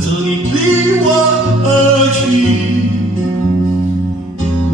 这次我可以承受你离我而去，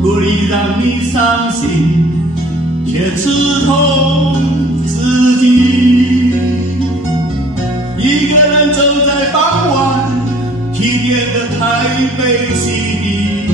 故意让你伤心，却刺痛自己。一个人走在傍晚体面的台北西地，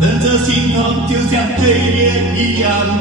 等着心痛就像黑夜一样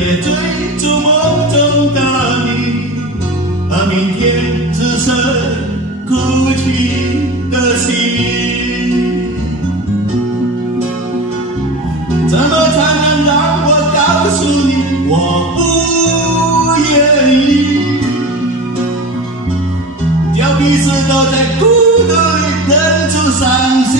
也追逐梦中的你，而明天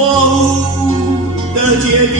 错误的决定，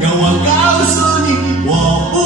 让我告诉你我不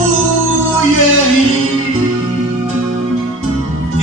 愿意，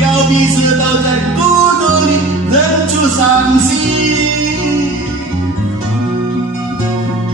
要彼此都在孤独里忍住伤心。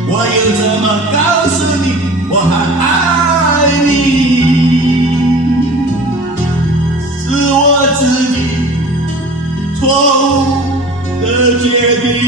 我又怎么告诉你我还爱你？是我自己错误的决定。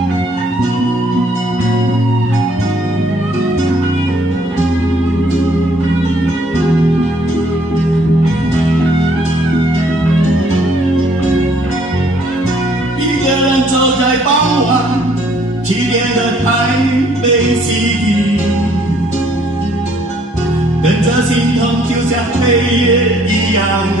等着心痛就像黑夜一样的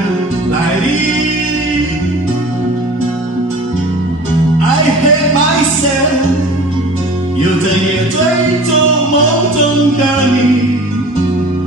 来临。I hate myself，又怎也追逐梦中的你，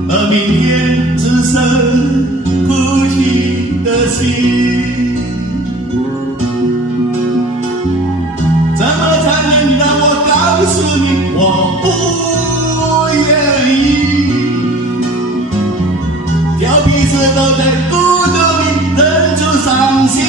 而明天只剩要彼此都在孤独里忍住伤心。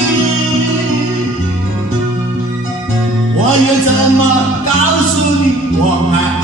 我又怎么告诉你我还爱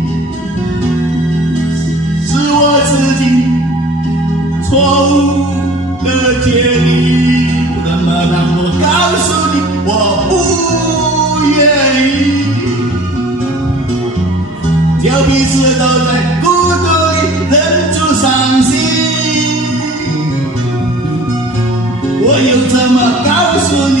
我又怎么告诉你，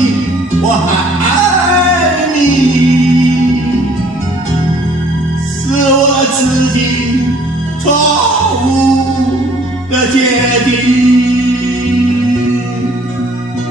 我还爱你？是我自己错误的决定。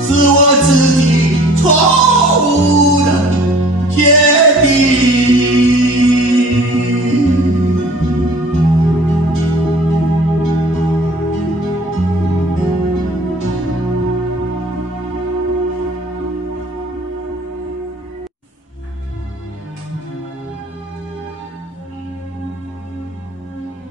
是我自己错误。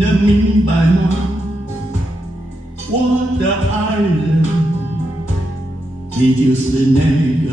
能明白吗，我的爱人？你就是那个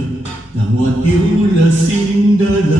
让我丢了心的人。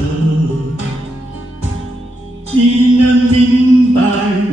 你能明白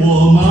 我吗？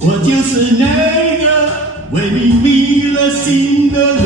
我就是那个为你迷了心的人。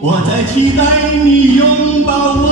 我在期待你拥抱，我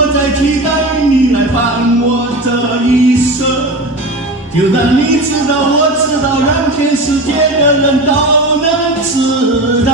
就让你知道，我知道，让全世界的人都能知道。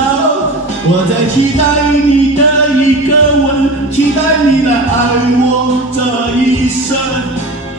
我在期待你的一个吻，期待你来爱我这一生。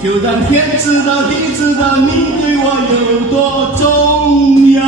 就让天知道，地知道，你对我有多重要。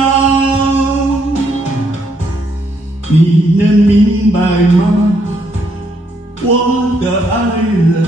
你能明白吗，我的爱人？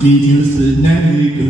你就是那个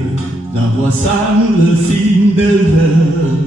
让我伤了心的人。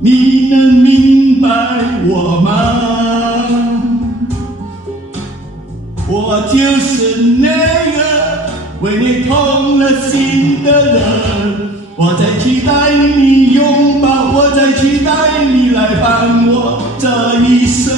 你能明白我吗？我就是那个为你痛了心的人。我在期待你拥抱，我在期待你来伴我这一生。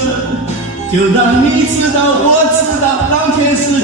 就让你知道，我知道，让全世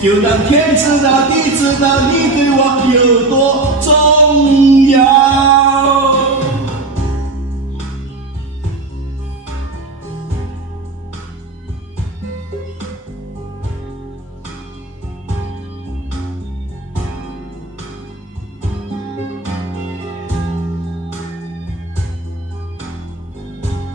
就让天知道，地知道，你对我有多重？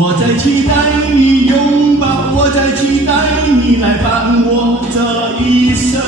我在期待你拥抱，我在期待你来伴我这一生。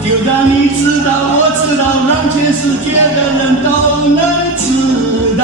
就让你知道，我知道，让全世界的人都能知道。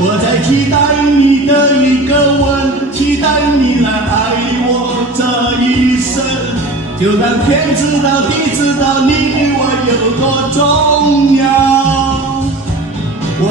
我在期待你的一个吻，期待你来爱我这一生。就让天知道，地知道，你对我有多重要。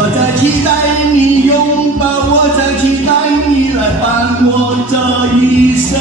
我在期待你拥抱，我在期待你来伴我这一生。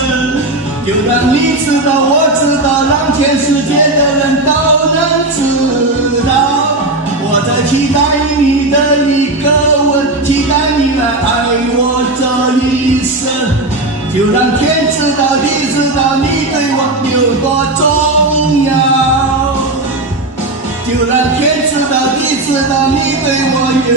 就让你知道，我知道，让全世界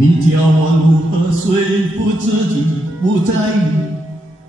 你叫我如何说服自己不在意，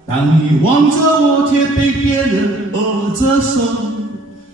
当你望着我却被别人握着手，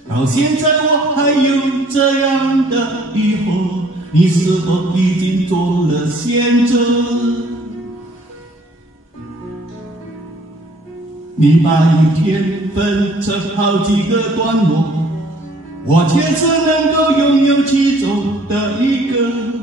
到现在我还有这样的疑惑，你是否已经做了选择？你把一天分成好几个段落，我却只能够拥有其中的一个。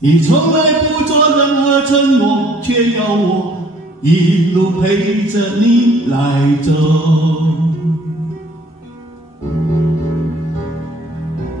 你从来不做任何承诺，却要我一路陪着你来走。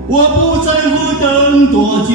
我不在乎等多久，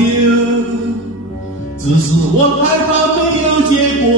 只是我害怕没有结果。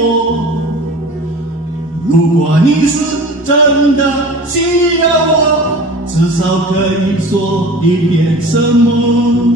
如果你是真的需要我，至少可以说一点什么。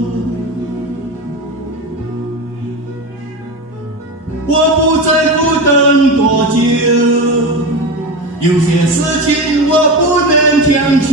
有些事情我不能强求。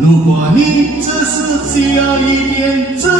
如果你只是需要一点自由，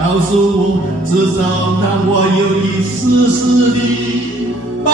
告诉我，至少让我有一丝丝的把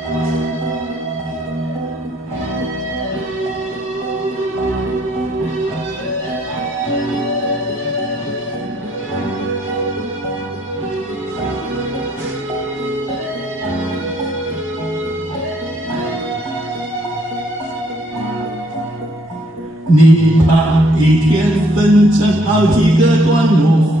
一天分成好几个段落，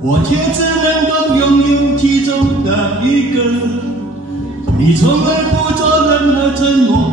我却只能够拥有其中的一个。你从来不做任何承诺，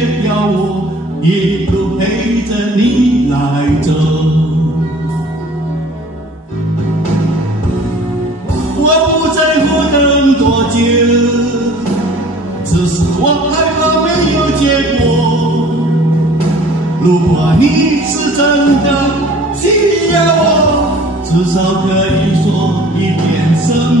至少可以说一点什么。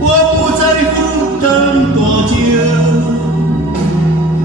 我不在乎等多久，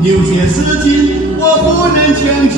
有些事情我不能强求。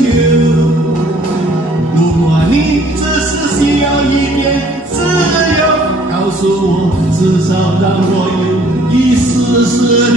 如果你只是需要一点自由，告诉我，至少让我有一丝丝的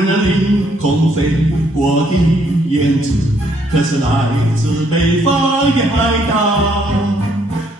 为了凌空飞过的燕子，可是来自北方的海岛。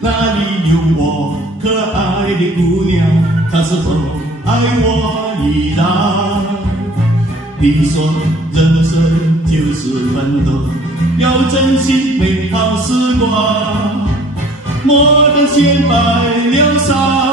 那里有我可爱的姑娘，她是否爱我依然？你说人生就是奋斗，要珍惜美好时光。莫等闲白了少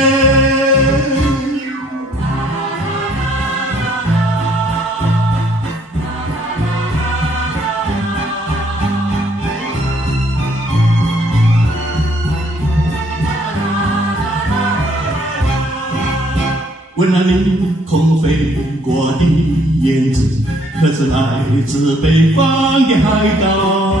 自北方的海岛。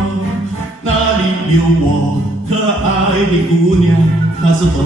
那里有我可爱的姑娘，她是否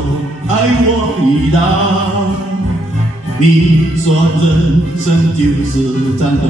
爱我依然？你说人生就是战斗，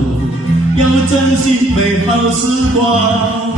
要珍惜美好时光。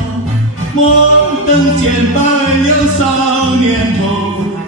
莫等见白了少年头，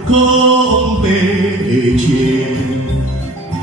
空悲切。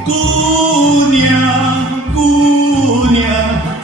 姑娘，姑娘，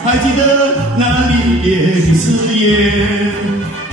还记得那离别的誓言？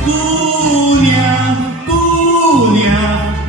姑娘，姑娘，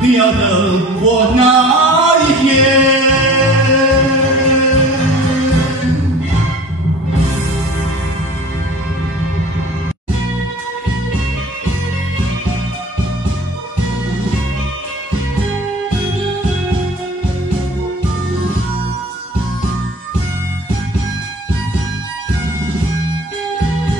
你要等我哪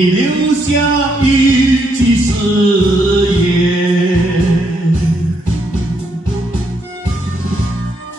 你留下一句誓言，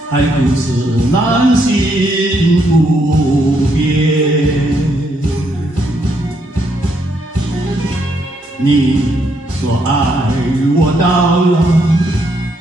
海枯石烂，心不变。你说爱我到老，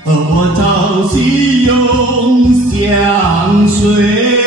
而我朝夕永相随。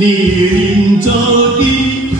你临走的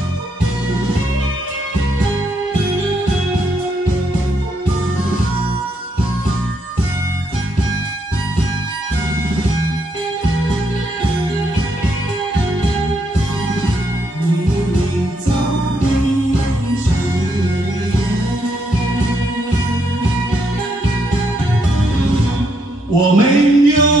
我没有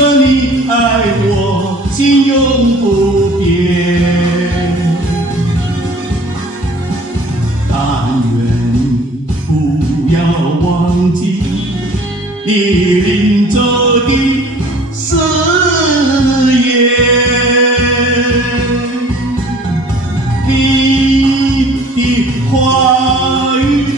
说你爱我，心永不变。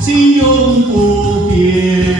心永不变。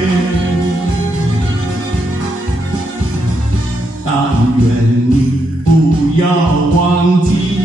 但愿你不要忘记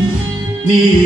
你。